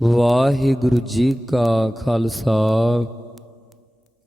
ਵਾਹਿਗੁਰੂ ਜੀ ਕਾ ਖਾਲਸਾ,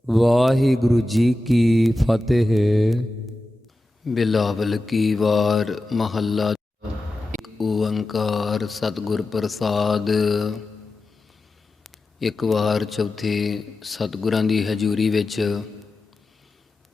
ਵਾਹਿਗੁਰੂ ਜੀ ਕੀ ਫਤਿਹ। ਬਿਲਾਵਲ ਕੀ ਵਾਰ ਮਹੱਲਾ ਇੱਕ ਓੰਕਾਰ ਸਤਿਗੁਰ ਪ੍ਰਸਾਦ। ਇੱਕ ਵਾਰ ਚੌਥੇ ਸਤਿਗੁਰਾਂ ਦੀ ਹਜ਼ੂਰੀ ਵਿੱਚ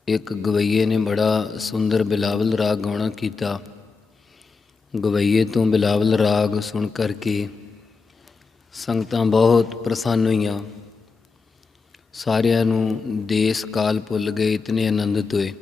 ਇੱਕ ਗਵਈਏ ਨੇ ਬੜਾ ਸੁੰਦਰ ਬਿਲਾਵਲ ਰਾਗ ਗਾਉਣਾ ਕੀਤਾ। ਗਵਈਏ ਤੋਂ ਬਿਲਾਵਲ ਰਾਗ ਸੁਣ ਕਰਕੇ ਸੰਗਤਾਂ ਬਹੁਤ ਪ੍ਰਸੰਨ ਹੋਈਆਂ। ਸਾਰਿਆਂ ਨੂੰ ਦੇਸ ਕਾਲ ਭੁੱਲ ਗਏ, ਇਤਨੇ ਆਨੰਦਿਤ ਹੋਏ।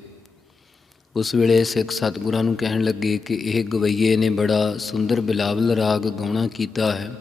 ਉਸ ਵੇਲੇ ਸਿੱਖ ਸਤਿਗੁਰਾਂ ਨੂੰ ਕਹਿਣ ਲੱਗੇ ਕਿ ਇਹ ਗਵਈਏ ਨੇ ਬੜਾ ਸੁੰਦਰ ਬਿਲਾਵਲ ਰਾਗ ਗਾਉਣਾ ਕੀਤਾ ਹੈ।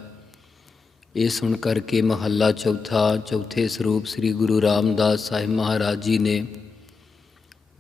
ਇਹ ਸੁਣ ਕਰਕੇ ਮਹੱਲਾ ਚੌਥਾ, ਚੌਥੇ ਸਰੂਪ ਸ੍ਰੀ ਗੁਰੂ ਰਾਮਦਾਸ ਸਾਹਿਬ ਮਹਾਰਾਜ ਜੀ ਨੇ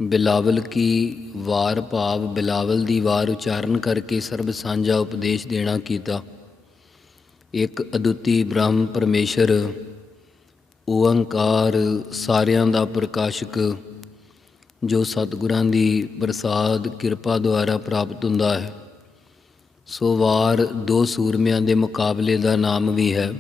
ਬਿਲਾਵਲ ਕੀ ਵਾਰ ਭਾਵ ਬਿਲਾਵਲ ਦੀ ਵਾਰ ਉਚਾਰਨ ਕਰਕੇ ਸਰਬ ਸਾਂਝਾ ਉਪਦੇਸ਼ ਦੇਣਾ ਕੀਤਾ। ਇੱਕ ਅਦੁੱਤੀ ਬ੍ਰਹਮ ਪਰਮੇਸ਼ਰ, ਓੰਕਾਰ ਸਾਰਿਆਂ ਦਾ ਪ੍ਰਕਾਸ਼ਕ, ਜੋ ਸਤਿਗੁਰਾਂ ਦੀ ਪ੍ਰਸਾਦ ਕਿਰਪਾ ਦੁਆਰਾ ਪ੍ਰਾਪਤ ਹੁੰਦਾ ਹੈ। ਸੋ ਵਾਰ ਦੋ ਸੂਰਮਿਆਂ ਦੇ ਮੁਕਾਬਲੇ ਦਾ ਨਾਮ ਵੀ ਹੈ।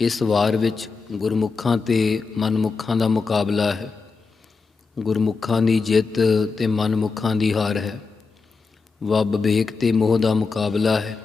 ਇਸ ਵਾਰ ਵਿੱਚ ਗੁਰਮੁਖਾਂ ਤੇ ਮਨਮੁਖਾਂ ਦਾ ਮੁਕਾਬਲਾ ਹੈ। ਗੁਰਮੁਖਾਂ ਦੀ ਜਿੱਤ ਤੇ ਮਨਮੁਖਾਂ ਦੀ ਹਾਰ ਹੈ। ਵਾ ਵਿਵੇਕ ਤੇ ਮੋਹ ਦਾ ਮੁਕਾਬਲਾ ਹੈ।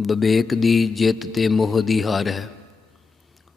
ਵਿਵੇਕ ਦੀ ਜਿੱਤ ਤੇ ਮੋਹ ਦੀ ਹਾਰ ਹੈ।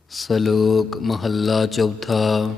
ਸ਼ਲੋਕ ਮਹੱਲਾ ਚੌਥਾ।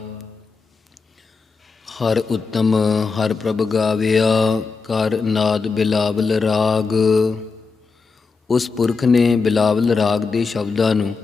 ਹਰ ਉਤਮ, ਹਰ ਪ੍ਰਭ ਗਾਵਿਆ, ਕਰ ਨਾਦ ਬਿਲਾਵਲ ਰਾਗ। ਉਸ ਪੁਰਖ ਨੇ ਬਿਲਾਵਲ ਰਾਗ ਦੇ ਸ਼ਬਦਾਂ ਨੂੰ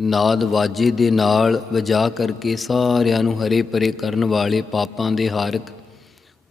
ਨਾਦ ਵਾਜੇ ਦੇ ਨਾਲ ਵਜਾ ਕਰਕੇ ਸਾਰਿਆਂ ਨੂੰ ਹਰੇ ਪਰੇ ਕਰਨ ਵਾਲੇ ਪਾਪਾਂ ਦੇ ਹਾਰਕ,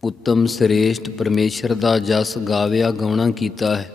ਉੱਤਮ, ਸ੍ਰੇਸ਼ਟ ਪਰਮੇਸ਼ਰ ਦਾ ਜਸ ਗਾਵਿਆ, ਗਾਉਣਾ ਕੀਤਾ ਹੈ।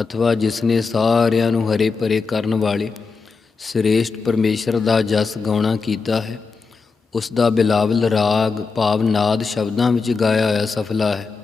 ਅਥਵਾ ਜਿਸ ਨੇ ਸਾਰਿਆਂ ਨੂੰ ਹਰੇ ਭਰੇ ਕਰਨ ਵਾਲੇ ਸ੍ਰੇਸ਼ਟ ਪਰਮੇਸ਼ਰ ਦਾ ਜਸ ਗਾਉਣਾ ਕੀਤਾ ਹੈ, ਉਸ ਦਾ ਬਿਲਾਵਲ ਰਾਗ, ਭਾਵ, ਨਾਦ ਸ਼ਬਦਾਂ ਵਿੱਚ ਗਾਇਆ ਹੋਇਆ ਸਫਲਾ ਹੈ।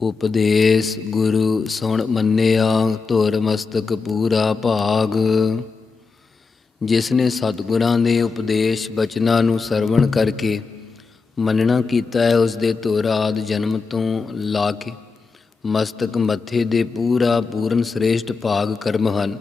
ਉਪਦੇਸ਼, ਗੁਰੂ, ਸੁਣ, ਮੰਨਿਆ, ਧੁਰ, ਮਸਤਕ, ਪੂਰਾ ਭਾਗ। ਜਿਸ ਨੇ ਸਤਿਗੁਰਾਂ ਦੇ ਉਪਦੇਸ਼, ਬਚਨਾਂ ਨੂੰ ਸਰਵਣ ਕਰਕੇ ਮੰਨਣਾ ਕੀਤਾ ਹੈ ਉਸ ਦੇ ਧੁਰ ਆਦ ਜਨਮ ਤੋਂ ਲਾ ਕੇ ਮਸਤਕ ਮੱਥੇ ਦੇ ਪੂਰਾ ਪੂਰਨ ਸ੍ਰੇਸ਼ਟ ਭਾਗ ਕਰਮ ਹਨ।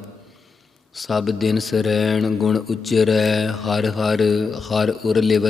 ਸਭ ਦਿਨ ਸਰੈਣ ਗੁਣ ਉਚਰੈ, ਹਰ ਹਰ ਹਰ ਉਰ ਲਿਵ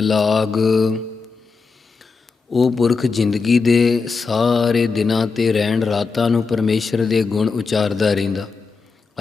ਉਹ ਪੁਰਖ ਜ਼ਿੰਦਗੀ ਦੇ ਸਾਰੇ ਦਿਨਾਂ ਤੇ ਰਹਿਣ ਰਾਤਾਂ ਨੂੰ ਪਰਮੇਸ਼ਰ ਦੇ ਗੁਣ ਉਚਾਰਦਾ ਰਹਿੰਦਾ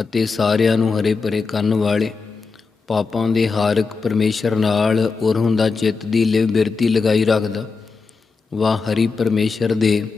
ਅਤੇ ਸਾਰਿਆਂ ਨੂੰ ਹਰੇ ਭਰੇ ਕਰਨ ਵਾਲੇ ਪਾਪਾਂ ਦੇ ਹਾਰਕ ਪਰਮੇਸ਼ਰ ਨਾਲ ਉਰ ਹੁੰਦਾ ਚਿੱਤ ਦੀ ਲਿਵ ਬਿਰਤੀ ਲਗਾਈ ਰੱਖਦਾ। ਵਾਹ, ਹਰੀ ਪਰਮੇਸ਼ਰ ਦੇ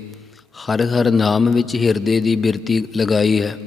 ਹਰ ਹਰ ਨਾਮ ਵਿੱਚ ਹਿਰਦੇ ਦੀ ਬਿਰਤੀ ਲਗਾਈ ਹੈ।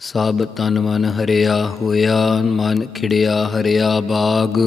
ਸਭ ਤਨ ਮਨ ਹਰਿਆ ਹੋਇਆ, ਮਨ ਖਿੜਿਆ ਹਰਿਆ ਬਾਗ।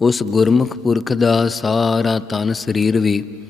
ਉਸ ਗੁਰਮੁਖ ਪੁਰਖ ਦਾ ਸਾਰਾ ਤਨ ਸਰੀਰ ਵੀ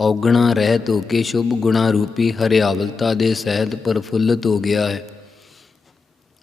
ਔਗਣਾ ਰਹਿਤ ਹੋ ਕੇ ਸ਼ੁਭ ਗੁਣਾ ਰੂਪੀ ਹਰਿਆਵਲਤਾ ਦੇ ਸਹਿਤ ਪ੍ਰਫੁੱਲਤ ਹੋ ਗਿਆ ਹੈ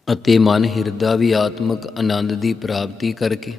ਅਤੇ ਮਨ ਹਿਰਦਾ ਵੀ ਆਤਮਿਕ ਆਨੰਦ ਦੀ ਪ੍ਰਾਪਤੀ ਕਰਕੇ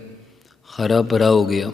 ਹਰਾ ਭਰਾ ਹੋ ਗਿਆ।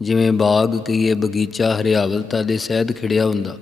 ਜਿਵੇਂ ਬਾਗ ਕਈਏ ਬਗੀਚਾ ਹਰਿਆਵਲਤਾ ਦੇ ਸਹਿਤ ਖਿੜਿਆ ਹੁੰਦਾ,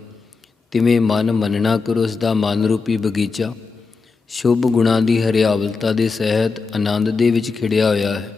ਤਿਵੇਂ ਮਨ ਮੰਨਣਾ ਕਰੋ ਉਸ ਦਾ ਮਨ ਰੂਪੀ ਬਗੀਚਾ। ਸ਼ੁਭ ਗੁਣਾਂ ਦੀ ਹਰਿਆਵਲਤਾ ਦੇ ਸਹਿਤ ਆਨੰਦ ਦੇ ਵਿੱਚ ਖਿੜਿਆ ਹੋਇਆ ਹੈ।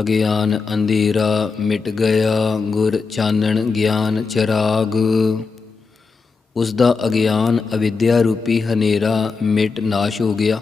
ਅਗਿਆਨ ਅੰਧੇਰਾ, ਮਿਟ ਗਿਆ, ਗੁਰ ਚਾਨਣ, ਗਿਆਨ ਚਰਾਗ। ਉਸ ਦਾ ਅਗਿਆਨ ਅਵਿਦਿਆ ਰੂਪੀ ਹਨੇਰਾ, ਮਿਟ ਨਾਸ਼ ਹੋ ਗਿਆ,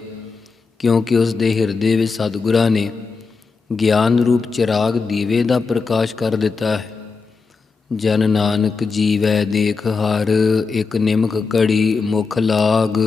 ਕਿਉਂਕਿ ਉਸ ਦੇ ਹਿਰਦੇ ਵਿੱਚ ਸਤਿਗੁਰਾਂ ਨੇ ਗਿਆਨ ਰੂਪ ਚਿਰਾਗ ਦੀਵੇ ਦਾ ਪ੍ਰਕਾਸ਼ ਕਰ ਦਿੱਤਾ ਹੈ। ਜਨ ਨਾਨਕ ਜੀਵੈ ਦੇਖ ਹਰ, ਇੱਕ ਨਿਮਖ ਘੜੀ ਮੁਖ ਲਾਗ।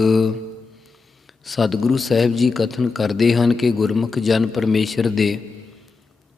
ਸਤਿਗੁਰੂ ਸਾਹਿਬ ਜੀ ਕਥਨ ਕਰਦੇ ਹਨ ਕਿ ਗੁਰਮੁਖ ਜਨ ਪਰਮੇਸ਼ਰ ਦੇ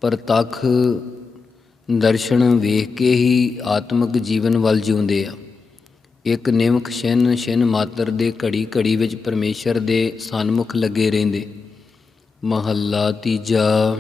ਪ੍ਰਤੱਖ ਦਰਸ਼ਨ ਵੇਖ ਕੇ ਹੀ ਆਤਮਿਕ ਜੀਵਨ ਵੱਲ ਜਿਉਂਦੇ ਆ। ਇੱਕ ਨਿਮਖ ਛਿਨ ਛਿਨ ਮਾਤਰ ਦੇ ਘੜੀ ਘੜੀ ਵਿੱਚ ਪਰਮੇਸ਼ਰ ਦੇ ਸਨਮੁਖ ਲੱਗੇ ਰਹਿੰਦੇ। ਮਹੱਲਾ ਤੀਜਾ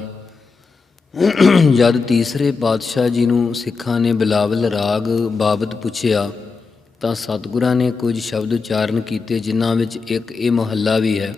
ਜਦ ਤੀਸਰੇ ਪਾਤਸ਼ਾਹ ਜੀ ਨੂੰ ਸਿੱਖਾਂ ਨੇ ਬਿਲਾਵਲ ਰਾਗ ਬਾਬਤ ਪੁੱਛਿਆ, ਤਾਂ ਸਤਿਗੁਰਾਂ ਨੇ ਕੁਝ ਸ਼ਬਦ ਉਚਾਰਨ ਕੀਤੇ ਜਿਨ੍ਹਾਂ ਵਿੱਚ ਇੱਕ ਇਹ ਮਹੱਲਾ ਵੀ ਹੈ।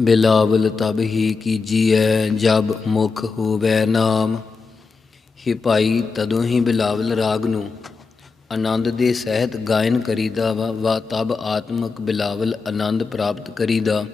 ਬਿਲਾਵਲ ਤਬ ਹੀ ਕੀਜੀਐ, ਜਬ ਮੁਖ ਹੋਵੇ ਨਾਮ। ਹੀ ਭਾਈ, ਤਦੋਂ ਹੀ ਬਿਲਾਵਲ ਰਾਗ ਨੂੰ ਆਨੰਦ ਦੇ ਸਹਿਤ ਗਾਇਨ ਕਰੀਦਾ ਵਾ ਵਾ ਤਬ ਆਤਮਕ ਬਿਲਾਵਲ ਆਨੰਦ ਪ੍ਰਾਪਤ ਕਰੀਦਾ।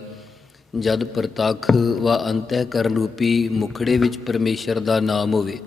ਜਦ ਪ੍ਰਤੱਖ ਵਾ ਅੰਤਹਿਕਰਨ ਰੂਪੀ ਮੁਖੜੇ ਵਿੱਚ ਪਰਮੇਸ਼ਰ ਦਾ ਨਾਮ ਹੋਵੇ।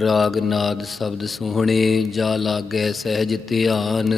ਰਾਗ, ਨਾਦ, ਸ਼ਬਦ ਸੋਹਣੇ ਜਾ ਲਾਗੇ ਸਹਿਜ ਧਿਆਨ।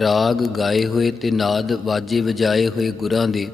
ਰਾਗ ਗਾਏ ਹੋਏ ਤੇ ਨਾਦ ਵਾਜੇ ਵਜਾਏ ਹੋਏ ਗੁਰਾਂ ਦੇ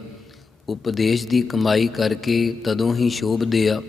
ਉਪਦੇਸ਼ ਦੀ ਕਮਾਈ ਕਰਕੇ ਤਦੋਂ ਹੀ ਸ਼ੋਭਦੇ ਆ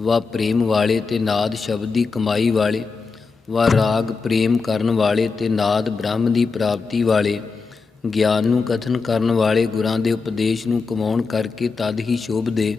ਵਾ ਪ੍ਰੇਮ ਵਾਲੇ ਤੇ ਨਾਦ ਸ਼ਬਦ ਦੀ ਕਮਾਈ ਵਾਲੇ, ਵਾ ਰਾਗ ਪ੍ਰੇਮ ਕਰਨ ਵਾਲੇ ਤੇ ਨਾਦ ਬ੍ਰਹਮ ਦੀ ਪ੍ਰਾਪਤੀ ਵਾਲੇ। ਗਿਆਨ ਨੂੰ ਕਥਨ ਕਰਨ ਵਾਲੇ ਗੁਰਾਂ ਦੇ ਉਪਦੇਸ਼ ਨੂੰ ਕਮਾਉਣ ਕਰਕੇ ਤਦ ਹੀ ਸ਼ੋਭਦੇ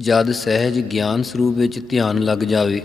ਜਦ ਸਹਿਜ ਗਿਆਨ ਸਰੂਪ ਵਿੱਚ ਧਿਆਨ ਲੱਗ ਜਾਵੇ।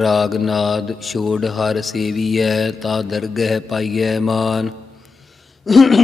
ਰਾਗ ਨਾਦ ਛੋੜ ਹਰ ਸੇਵੀਐ, ਤਾ ਦਰਗਹਿ ਪਾਈਐ ਮਾਨ।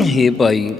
ਹੇ ਭਾਈ,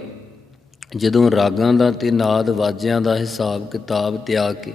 ਜਦੋਂ ਰਾਗਾਂ ਦਾ ਤੇ ਨਾਦ ਵਾਜਿਆਂ ਦਾ ਹਿਸਾਬ ਕਿਤਾਬ ਤਿਆਗ ਕੇ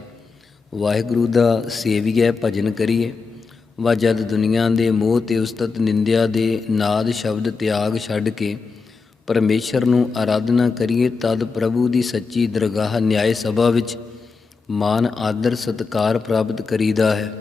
ਵਾਹਿਗੁਰੂ ਦਾ ਸੇਵੀਐ ਭਜਨ ਕਰੀਏ ਵਾ ਜਦ ਦੁਨੀਆ ਦੇ ਮੋਹ ਤੇ ਉਸਤਤ ਨਿੰਦਿਆ ਦੇ ਨਾਦ ਸ਼ਬਦ ਤਿਆਗ ਛੱਡ ਕੇ ਪਰਮੇਸ਼ਰ ਨੂੰ ਆਰਾਧਨਾ ਕਰੀਏ, ਤਦ ਪ੍ਰਭੂ ਦੀ ਸੱਚੀ ਦਰਗਾਹ ਨਿਆਏ ਸਭਾ ਵਿੱਚ ਮਾਨ ਆਦਰ ਸਤਕਾਰ ਪ੍ਰਾਪਤ ਕਰੀਦਾ ਹੈ।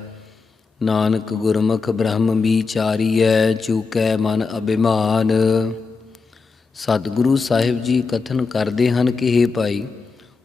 ਨਾਨਕ ਗੁਰਮੁਖ ਬ੍ਰਹਮ ਵਿਚਾਰੀਐ, ਚੂਕੈ ਮਨ ਅਭਿਮਾਨ। ਸਤਿਗੁਰੂ ਸਾਹਿਬ ਜੀ ਕਥਨ ਕਰਦੇ ਹਨ ਕਿ हे ਭਾਈ,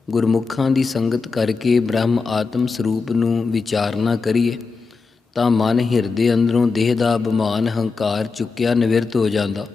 ਗੁਰਮੁਖਾਂ ਦੀ ਸੰਗਤ ਕਰਕੇ ਬ੍ਰਹਮ ਆਤਮ ਸਰੂਪ ਨੂੰ ਵਿਚਾਰਨਾ ਕਰੀਏ। ਤਾਂ ਮਨ ਹਿਰਦੇ ਅੰਦਰੋਂ ਦੇਹ ਦਾ ਅਭਿਮਾਨ ਹੰਕਾਰ ਚੁੱਕਿਆ ਨਿਵਰਤ ਹੋ ਜਾਂਦਾ।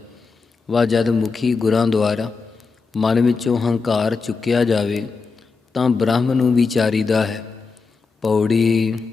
ਵਾ ਜਦ ਮੁਖੀ ਗੁਰਾਂ ਦੁਆਰਾ ਮਨ ਵਿੱਚੋਂ ਹੰਕਾਰ ਚੁੱਕਿਆ ਜਾਵੇ, ਤਾਂ ਬ੍ਰਹਮ ਨੂੰ ਵਿਚਾਰੀਦਾ ਹੈ। ਪੌੜੀ,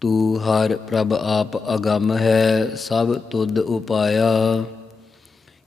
ਤੂੰ ਹਰ ਪ੍ਰਭ ਆਪ ਅਗੰਮ ਹੈ, ਸਭ ਤੁਧ ਉਪਾਇਆ।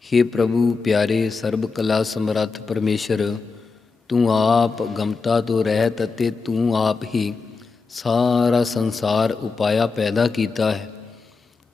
हे ਪ੍ਰਭੂ ਪਿਆਰੇ ਸਰਬ ਕਲਾ ਸਮਰੱਥ ਪਰਮੇਸ਼ਰ, ਤੂੰ ਆਪ ਗਮਤਾ ਤੋਂ ਰਹਿਤ ਅਤੇ ਤੂੰ ਆਪ ਹੀ ਸਾਰਾ ਸੰਸਾਰ ਉਪਾਇਆ ਪੈਦਾ ਕੀਤਾ ਹੈ।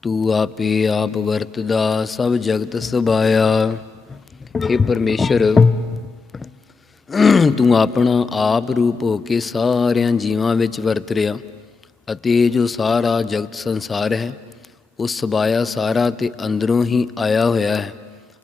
ਤੂੰ ਆਪੇ ਆਪ ਵਰਤਦਾ, ਸਭ ਜਗਤ ਸਬਾਇਆ। हे ਪਰਮੇਸ਼ਰ, ਤੂੰ ਆਪਣਾ ਆਪ ਰੂਪ ਹੋ ਕੇ ਸਾਰਿਆਂ ਜੀਵਾਂ ਵਿੱਚ ਵਰਤ ਰਿਹਾ ਅਤੇ ਜੋ ਸਾਰਾ ਜਗਤ ਸੰਸਾਰ ਹੈ ਉਹ ਸਬਾਇਆ ਸਾਰਾ ਤੇ ਅੰਦਰੋਂ ਹੀ ਆਇਆ ਹੋਇਆ ਹੈ।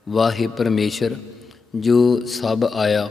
ਵਾਹੇ ਪਰਮੇਸ਼ਰ, ਜੋ ਸਭ ਆਇਆ,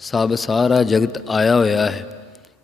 ਸਭ ਸਾਰਾ ਜਗਤ ਆਇਆ ਹੋਇਆ ਹੈ।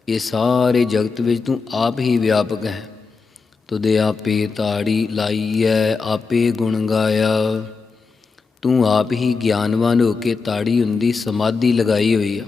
ਇਹ ਸਾਰੇ ਜਗਤ ਵਿੱਚ ਤੂੰ ਆਪ ਹੀ ਵਿਆਪਕ ਹੈ। ਤੁਦੇ ਆਪੇ ਤਾੜੀ ਲਾਈ ਹੈ ਆਪੇ ਗੁਣ ਗਾਇਆ। ਤੂੰ ਆਪ ਹੀ ਗਿਆਨਵਾਨ ਹੋ ਕੇ ਤਾੜੀ ਹੁੰਦੀ ਸਮਾਧੀ ਲਗਾਈ ਹੋਈ ਹੈ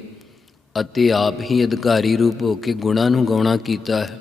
ਅਤੇ ਆਪ ਹੀ ਅਧਿਕਾਰੀ ਰੂਪ ਹੋ ਕੇ ਗੁਣਾਂ ਨੂੰ ਗਾਉਣਾ ਕੀਤਾ ਹੈ।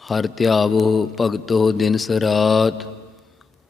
ਹਰ ਧਿਆਵੋ, ਭਗਤੋ, ਦਿਨ ਸਰਾਤ,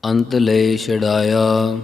ਅੰਤ ਲੈ ਛਡਾਇਆ।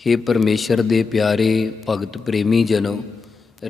हे ਪਰਮੇਸ਼ਰ ਦੇ ਪਿਆਰੇ ਭਗਤ ਪ੍ਰੇਮੀ ਜਨੋ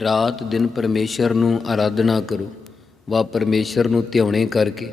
ਰਾਤ ਦਿਨ ਪਰਮੇਸ਼ਰ ਨੂੰ ਆਰਾਧਨਾ ਕਰੋ। ਵਾ ਪਰਮੇਸ਼ਰ ਨੂੰ ਧਿਆਉਣੇ ਕਰਕੇ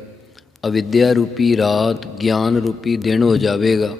ਅਵਿਦਿਆ ਰੂਪੀ ਰਾਤ ਗਿਆਨ ਰੂਪੀ ਦਿਨ ਹੋ ਜਾਵੇਗਾ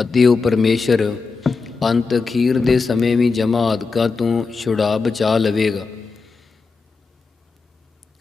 ਅਤੇ ਉਹ ਪਰਮੇਸ਼ਰ ਅੰਤ ਅਖੀਰ ਦੇ ਸਮੇਂ ਵੀ ਜਮਾਦਕਾ ਤੋਂ ਛੁਡਾ ਬਚਾ ਲਵੇਗਾ।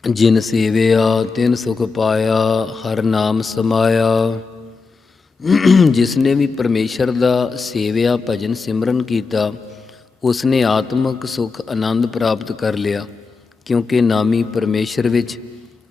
ਜਿਨ ਸੇਵਿਆ, ਤਿਨ ਸੁਖ ਪਾਇਆ, ਹਰ ਨਾਮ ਸਮਾਇਆ। ਜਿਸ ਨੇ ਵੀ ਪਰਮੇਸ਼ਰ ਦਾ ਸੇਵਿਆ ਭਜਨ ਸਿਮਰਨ ਕੀਤਾ ਉਸ ਨੇ ਆਤਮਿਕ ਸੁਖ ਆਨੰਦ ਪ੍ਰਾਪਤ ਕਰ ਲਿਆ, ਕਿਉਂਕਿ ਨਾਮੀ ਪਰਮੇਸ਼ਰ ਵਿੱਚ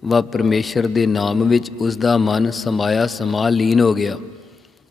ਵਾ ਪਰਮੇਸ਼ਰ ਦੇ ਨਾਮ ਵਿੱਚ ਉਸ ਦਾ ਮਨ ਸਮਾਇਆ ਸਮਾ ਲੀਨ ਹੋ ਗਿਆ।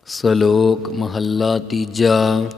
ਸ਼ਲੋਕ ਮਹੱਲਾ ਤੀਜਾ,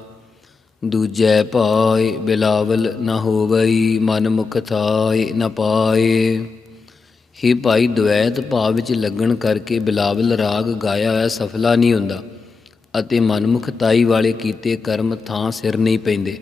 ਦੂਜੈ ਭਾਇ ਬਿਲਾਵਲ ਨ ਹੋਵਈ, ਮਨ ਮੁਖ ਥਾਏ ਨ ਪਾਏ। ਹੀ ਭਾਈ ਦੁਐਤ ਭਾਵ ਵਿੱਚ ਲੱਗਣ ਕਰਕੇ ਬਿਲਾਵਲ ਰਾਗ ਗਾਇਆ ਹੋਇਆ ਸਫਲਾ ਨਹੀਂ ਹੁੰਦਾ, ਅਤੇ ਮਨਮੁਖਤਾਈ ਵਾਲੇ ਕੀਤੇ ਕਰਮ ਥਾਂ ਸਿਰ ਨਹੀਂ ਪੈਂਦੇ।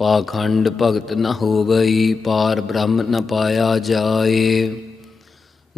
ਪਾਖੰਡ ਭਗਤ ਨ ਹੋਵਈ, ਪਾਰ ਬ੍ਰਹਮ ਨ ਪਾਇਆ ਜਾਏ।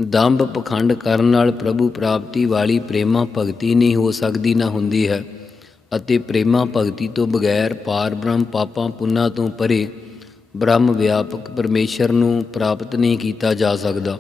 ਦੰਭ ਪਖੰਡ ਕਰਨ ਨਾਲ ਪ੍ਰਭੂ ਪ੍ਰਾਪਤੀ ਵਾਲੀ ਪ੍ਰੇਮਾ ਭਗਤੀ ਨਹੀਂ ਹੋ ਸਕਦੀ, ਨਾ ਹੁੰਦੀ ਹੈ। ਅਤੇ ਪ੍ਰੇਮਾ ਭਗਤੀ ਤੋਂ ਬਗੈਰ ਪਾਰ ਬ੍ਰਹਮ ਪਾਪਾਂ ਪੁੰਨਾਂ ਤੋਂ ਪਰੇ ਬ੍ਰਹਮ ਵਿਆਪਕ ਪਰਮੇਸ਼ਰ ਨੂੰ ਪ੍ਰਾਪਤ ਨਹੀਂ ਕੀਤਾ ਜਾ ਸਕਦਾ।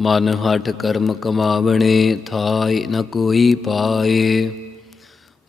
ਮਨ ਹਠ ਕਰਮ ਕਮਾਵਣੇ, ਥਾਏ ਨ ਕੋਈ ਪਾਏ।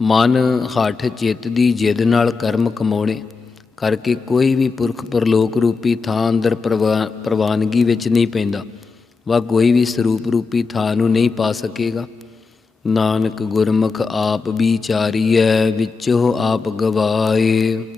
ਮਨ ਹਠ ਚਿੱਤ ਦੀ ਜਿੱਦ ਨਾਲ ਕਰਮ ਕਮਾਉਣੇ ਕਰਕੇ ਕੋਈ ਵੀ ਪੁਰਖ ਪਰਲੋਕ ਰੂਪੀ ਥਾਂ ਅੰਦਰ ਪ੍ਰਵਾ- ਪ੍ਰਵਾਨਗੀ ਵਿੱਚ ਨਹੀਂ ਪੈਂਦਾ, ਵਾ ਕੋਈ ਵੀ ਸਰੂਪ ਰੂਪੀ ਥਾਂ ਨੂੰ ਨਹੀਂ ਪਾ ਸਕੇਗਾ। ਨਾਨਕ ਗੁਰਮੁਖ ਆਪ ਵਿਚਾਰੀਐ, ਵਿੱਚੋ ਆਪ ਗਵਾਏ।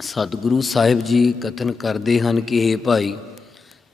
ਸਤਿਗੁਰੂ ਸਾਹਿਬ ਜੀ ਕਥਨ ਕਰਦੇ ਹਨ ਕਿ हे ਭਾਈ,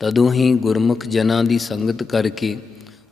ਤਦੋਂ ਹੀ ਗੁਰਮੁਖ ਜਨਾਂ ਦੀ ਸੰਗਤ ਕਰਕੇ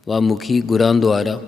ਵਾ ਮੁਖੀ ਗੁਰਾਂ ਦੁਆਰਾ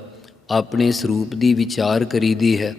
ਆਪਣੇ ਸਰੂਪ ਦੀ ਵਿਚਾਰ ਕਰੀਦੀ ਹੈ।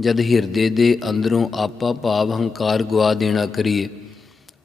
ਜਦ ਹਿਰਦੇ ਦੇ ਅੰਦਰੋਂ ਆਪਾ ਭਾਵ ਹੰਕਾਰ ਗਵਾ ਦੇਣਾ ਕਰੀਏ।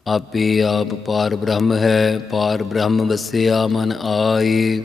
ਆਪੇ ਆਪ ਪਾਰ ਬ੍ਰਹਮ ਹੈ, ਪਾਰ ਬ੍ਰਹਮ ਵਸਿਆ ਮਨ ਆਏ।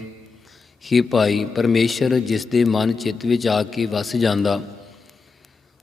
ਹੀ ਭਾਈ, ਪਰਮੇਸ਼ਰ ਜਿਸ ਦੇ ਮਨ ਚਿੱਤ ਵਿੱਚ ਆ ਕੇ ਵਸ ਜਾਂਦਾ,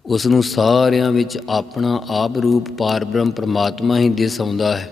ਉਸ ਨੂੰ ਸਾਰਿਆਂ ਵਿੱਚ ਆਪਣਾ ਆਪ ਰੂਪ ਪਾਰ ਬ੍ਰਹਮ ਪ੍ਰਮਾਤਮਾ ਹੀ ਦਿਸ ਆਉਂਦਾ ਹੈ।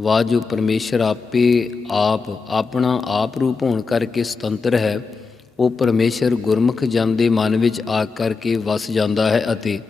ਵਾਹ ਜੋ ਪਰਮੇਸ਼ਰ ਆਪੇ ਆਪ ਆਪਣਾ ਆਪ ਰੂਪ ਹੋਣ ਕਰਕੇ ਸੁਤੰਤਰ ਹੈ ਉਹ ਪਰਮੇਸ਼ਰ ਗੁਰਮੁਖ ਜਨ ਦੇ ਮਨ ਵਿੱਚ ਆ ਕਰਕੇ ਵਸ ਜਾਂਦਾ ਹੈ ਅਤੇ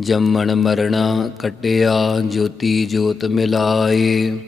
ਜੰਮਣ ਮਰਣਾ ਕਟਿਆ, ਜੋਤੀ ਜੋਤ ਮਿਲਾਏ।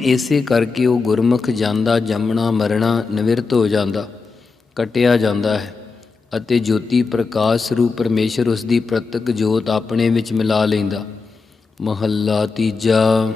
ਇਸੇ ਕਰਕੇ ਉਹ ਗੁਰਮੁਖ ਜਾਂਦਾ, ਜੰਮਣਾ ਮਰਣਾ ਨਿਵਰਤ ਹੋ ਜਾਂਦਾ, ਕਟਿਆ ਜਾਂਦਾ ਹੈ ਅਤੇ ਜੋਤੀ ਪ੍ਰਕਾਸ਼ ਸਰੂਪ ਪਰਮੇਸ਼ਰ ਉਸ ਦੀ ਪ੍ਰਤੱਖ ਜੋਤ ਆਪਣੇ ਵਿੱਚ ਮਿਲਾ ਲੈਂਦਾ। ਮਹੱਲਾ ਤੀਜਾ।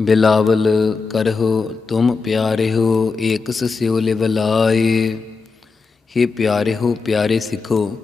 ਬਿਲਾਵਲ ਕਰਹੁ, ਤੁਮ ਪਿਆਰੇ ਹੋ ਏਕਸ ਸਿਉ ਲਿਵ ਲਾਏ। हे ਪਿਆਰੇ ਹੋ ਪਿਆਰੇ ਸਿੱਖੋ,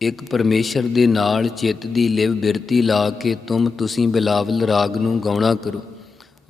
ਇੱਕ ਪਰਮੇਸ਼ਰ ਦੇ ਨਾਲ ਚਿੱਤ ਦੀ ਲਿਵ ਬਿਰਤੀ ਲਾ ਕੇ ਤੁਮ ਤੁਸੀਂ ਬਿਲਾਵਲ ਰਾਗ ਨੂੰ ਗਾਉਣਾ ਕਰੋ।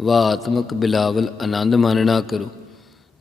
ਵਾ ਆਤਮਕ ਬਿਲਾਵਲ ਆਨੰਦ ਮਾਨਣਾ ਕਰੋ।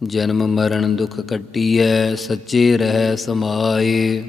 ਜਨਮ ਮਰਨ ਦੁਖ ਕੱਟੀਐ, ਸੱਚੇ ਰਹਿ ਸਮਾਏ।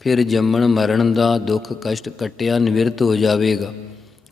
ਫਿਰ ਜੰਮਣ ਮਰਨ ਦਾ ਦੁੱਖ ਕਸ਼ਟ ਕੱਟਿਆ ਨਿਵਰਤ ਹੋ ਜਾਵੇਗਾ।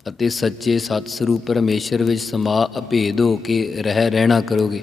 ਅਤੇ ਸੱਚੇ ਸਤ ਸਰੂਪ ਪਰਮੇਸ਼ਰ ਵਿੱਚ ਸਮਾ ਅਭੇਦ ਹੋ ਕੇ ਰਹਿ ਰਹਿਣਾ ਕਰੋਗੇ।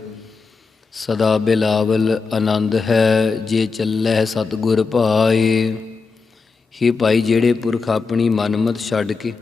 ਸਦਾ ਬਿਲਾਵਲ ਆਨੰਦ ਹੈ, ਜੇ ਚੱਲੈ ਸਤਿਗੁਰ ਭਾਏ ਹੇ ਭਾਈ, ਜਿਹੜੇ ਪੁਰਖ ਆਪਣੀ ਮਨਮਤ ਛੱਡ ਕੇ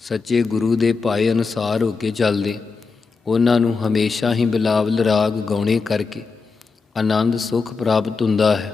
ਸੱਚੇ ਗੁਰੂ ਦੇ ਪਾਏ ਅਨੁਸਾਰ ਹੋ ਕੇ ਚੱਲਦੇ, ਉਹਨਾਂ ਨੂੰ ਹਮੇਸ਼ਾ ਹੀ ਬਿਲਾਵਲ ਰਾਗ ਗਾਉਣੇ ਕਰਕੇ ਆਨੰਦ ਸੁਖ ਪ੍ਰਾਪਤ ਹੁੰਦਾ ਹੈ।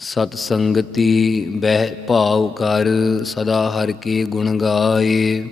ਸਤ ਸੰਗਤੀ ਬਹਿ ਭਾਉ ਕਰ ਸਦਾ ਹਰ ਕੇ ਗੁਣ ਗਾਏ।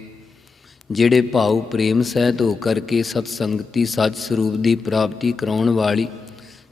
ਜਿਹੜੇ ਭਾਉ ਪ੍ਰੇਮ ਸਹਿਤ ਹੋ ਕਰਕੇ ਸਤ ਸੰਗਤੀ ਸੱਚ ਸਰੂਪ ਦੀ ਪ੍ਰਾਪਤੀ ਕਰਾਉਣ ਵਾਲੀ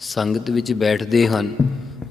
ਸੰਗਤ ਵਿੱਚ ਬੈਠਦੇ ਹਨ,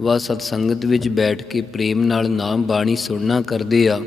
ਵਾ ਸਤ ਸੰਗਤ ਵਿੱਚ ਬੈਠ ਕੇ ਪ੍ਰੇਮ ਨਾਲ ਨਾਮ ਬਾਣੀ ਸੁਣਨਾ ਕਰਦੇ ਆ,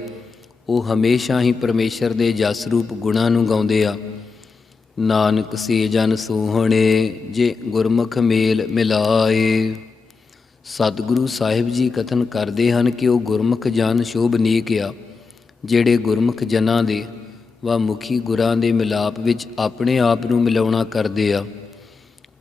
ਉਹ ਹਮੇਸ਼ਾ ਹੀ ਪਰਮੇਸ਼ਰ ਦੇ ਜਸ ਰੂਪ ਗੁਣਾਂ ਨੂੰ ਗਾਉਂਦੇ ਆ। ਨਾਨਕ ਸੇ ਜਨ ਸੋਹਣੇ, ਜੇ ਗੁਰਮੁਖ ਮੇਲ ਮਿਲਾਏ। ਸਤਿਗੁਰੂ ਸਾਹਿਬ ਜੀ ਕਥਨ ਕਰਦੇ ਹਨ ਕਿ ਉਹ ਗੁਰਮੁਖ ਜਨ ਸ਼ੋਭਨੀਕ ਆ, ਜਿਹੜੇ ਗੁਰਮੁਖ ਜਨਾਂ ਦੇ ਵਾ ਮੁਖੀ ਗੁਰਾਂ ਦੇ ਮਿਲਾਪ ਵਿੱਚ ਆਪਣੇ ਆਪ ਨੂੰ ਮਿਲਾਉਣਾ ਕਰਦੇ ਆ।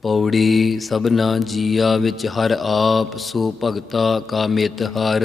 ਪੌੜੀ ਸਭਨਾ ਜੀਆ ਵਿੱਚ ਹਰ ਆਪ ਸੋ ਭਗਤਾ ਕਾ ਮਿਤ ਹਰ।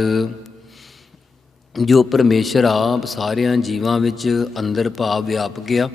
ਜੋ ਪਰਮੇਸ਼ਰ ਆਪ ਸਾਰਿਆਂ ਜੀਵਾਂ ਵਿੱਚ ਅੰਦਰ ਭਾਵ ਵਿਆਪ ਗਿਆ,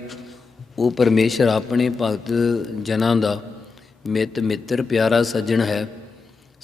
ਉਹ ਪਰਮੇਸ਼ਰ ਆਪਣੇ ਭਗਤ ਜਨਾਂ ਦਾ ਮਿੱਤ ਮਿੱਤਰ ਪਿਆਰਾ ਸੱਜਣ ਹੈ।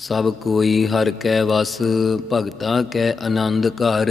ਸਭ ਕੋਈ ਹਰ ਕੈ ਵਸ, ਭਗਤਾਂ ਕੈ ਆਨੰਦ ਘਰ।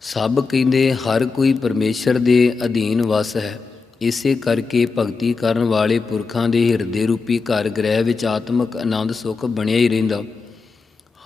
ਸਭ ਕਹਿੰਦੇ ਹਰ ਕੋਈ ਪਰਮੇਸ਼ਰ ਦੇ ਅਧੀਨ ਵਸ ਹੈ। ਇਸੇ ਕਰਕੇ ਭਗਤੀ ਕਰਨ ਵਾਲੇ ਪੁਰਖਾਂ ਦੇ ਹਿਰਦੇ ਰੂਪੀ ਘਰ ਗ੍ਰਹਿ ਵਿੱਚ ਆਤਮਿਕ ਆਨੰਦ ਸੁਖ ਬਣਿਆ ਹੀ ਰਹਿੰਦਾ।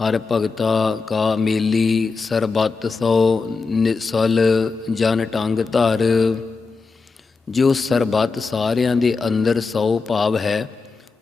ਹਰ ਭਗਤਾ ਕਾ ਮੇਲੀ, ਸਰਬਤ ਸੋ ਨਿਸਲ ਜਨ ਟੰਗ ਧਾਰ। ਜੋ ਸਰਬਤ ਸਾਰਿਆਂ ਦੇ ਅੰਦਰ ਸੌ ਭਾਵ ਹੈ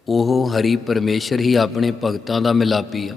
ਉਹ ਹਰੀ ਪਰਮੇਸ਼ਰ ਹੀ ਆਪਣੇ ਭਗਤਾਂ ਦਾ ਮਿਲਾਪੀ ਆ।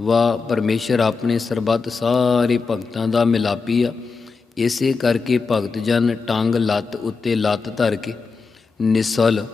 ਵਾ ਪਰਮੇਸ਼ਰ ਆਪਣੇ ਸਰਬੱਤ ਸਾਰੇ ਭਗਤਾਂ ਦਾ ਮਿਲਾਪੀ ਆ। ਇਸੇ ਕਰਕੇ ਭਗਤ ਜਨ ਟੰਗ ਲੱਤ ਉੱਤੇ ਲੱਤ ਧਰ ਕੇ ਨਿਸਲ।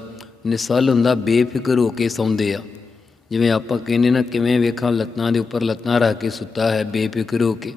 ਨਿਸਲ ਹੁੰਦਾ ਬੇਫਿਕਰ ਹੋ ਕੇ ਸੌਂਦੇ ਆ। ਜਿਵੇਂ ਆਪਾਂ ਕਹਿੰਦੇ ਨਾ, ਕਿਵੇਂ ਵੇਖਾਂ ਲੱਤਾਂ ਦੇ ਉੱਪਰ ਲੱਤਾਂ ਰੱਖ ਕੇ ਸੁੱਤਾ ਹੈ ਬੇਫਿਕਰ ਹੋ ਕੇ।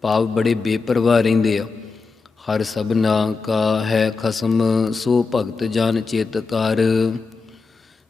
ਭਾਵ ਬੜੇ ਬੇਪਰਵਾਹ ਰਹਿੰਦੇ ਆ। ਹਰ ਸਭਨਾ ਕਾ ਹੈ ਖਸਮ, ਸੋ ਭਗਤ ਜਨ ਚੇਤਕਾਰ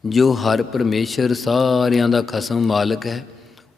ਜੋ ਹਰ ਪਰਮੇਸ਼ਰ ਸਾਰਿਆਂ ਦਾ ਖਸਮ ਮਾਲਕ ਹੈ,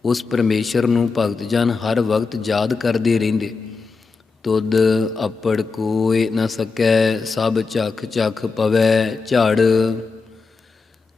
ਉਸ ਪਰਮੇਸ਼ਰ ਨੂੰ ਭਗਤ ਜਨ ਹਰ ਵਕਤ ਯਾਦ ਕਰਦੇ ਰਹਿੰਦੇ। ਤੁਦ ਅਪੜ ਕੋਏ ਨਾ ਸਕੈ, ਸਭ ਚੱਖ ਝਖ ਪਵੈ ਝੜ।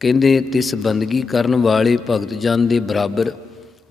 ਕਹਿੰਦੇ, ਤਿਸ ਬੰਦਗੀ ਕਰਨ ਵਾਲੇ ਭਗਤ ਜਨ ਦੇ ਬਰਾਬਰ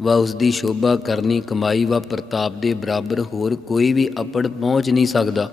ਵਾ ਉਸ ਦੀ ਸ਼ੋਭਾ ਕਰਨੀ, ਕਮਾਈ ਵਾ ਪ੍ਰਤਾਪ ਦੇ ਬਰਾਬਰ ਹੋਰ ਕੋਈ ਵੀ ਅਪੜ ਪਹੁੰਚ ਨਹੀਂ ਸਕਦਾ।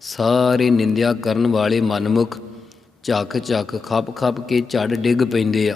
ਸਾਰੇ ਨਿੰਦਿਆ ਕਰਨ ਵਾਲੇ ਮਨਮੁਖ ਝੱਕ ਝੱਕ ਖੱਪ ਖੱਪ ਕੇ ਝੜ ਡਿੱਗ ਪੈਂਦੇ ਆ।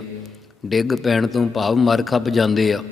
ਡਿੱਗ ਪੈਣ ਤੋਂ ਭਾਵ ਮਰ ਖੱਪ ਜਾਂਦੇ ਆ।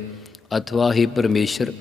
ਅਥਵਾ, ਹੀ ਪਰਮੇਸ਼ਰ,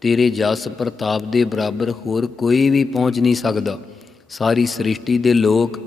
ਤੇਰੇ ਜਸ ਪ੍ਰਤਾਪ ਦੇ ਬਰਾਬਰ ਹੋਰ ਕੋਈ ਵੀ ਪਹੁੰਚ ਨਹੀਂ ਸਕਦਾ। ਸਾਰੀ ਸ੍ਰਿਸ਼ਟੀ ਦੇ ਲੋਕ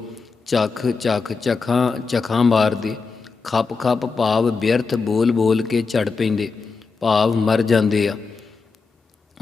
ਝੱਖ ਝੱਖ ਝਖਾਂ ਚਖਾਂ ਮਾਰਦੇ, ਖੱਪ ਖੱਪ ਭਾਵ ਵਿਅਰਥ ਬੋਲ ਬੋਲ ਕੇ ਝੜ ਪੈਂਦੇ, ਭਾਵ ਮਰ ਜਾਂਦੇ ਆ।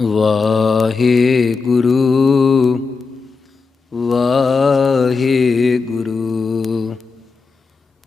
ਵਾਹਿਗੁਰੂ ਵਾਹਿਗੁਰੂ। ਵਾਹਿਗੁਰੂ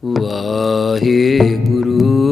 ਵਾਹਿਗੁਰੂ।